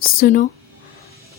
सुनो,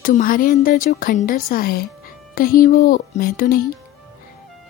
तुम्हारे अंदर जो खंडर सा है, कहीं वो मैं तो नहीं।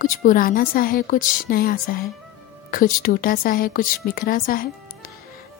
कुछ पुराना सा है, कुछ नया सा है। कुछ टूटा सा है, कुछ बिखरा सा है।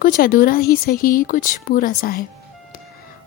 कुछ अधूरा ही सही, कुछ पूरा सा है।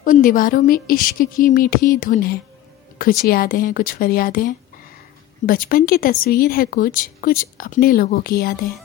उन दीवारों में इश्क की मीठी धुन है। कुछ यादें हैं, कुछ फरियादें हैं। बचपन की तस्वीर है कुछ कुछ अपने लोगों की यादें हैं।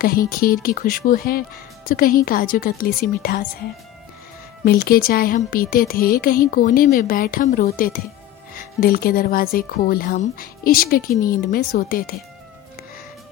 कहीं खीर की खुशबू है तो कहीं काजू कतली सी मिठास है। मिलके चाय हम पीते थे, कहीं कोने में बैठ हम रोते थे। दिल के दरवाजे खोल हम, इश्क की नींद में सोते थे।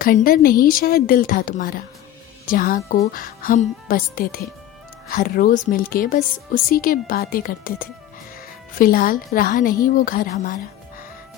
खंडर नहीं, शायद दिल था तुम्हारा, जहाँ को हम बसते थे। हर रोज़ मिलके बस उसी के बातें करते थे। फ़िलहाल रहा नहीं वो घर हमारा।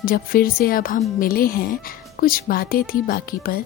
जब फिर से अब हम मिले हैं, कुछ बातें थी बाकी पर।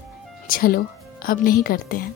चलो, अब नहीं करते हैं।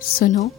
सुनो,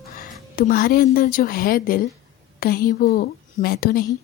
तुम्हारे अंदर जो है दिल कहीं वो मैं तो नहीं।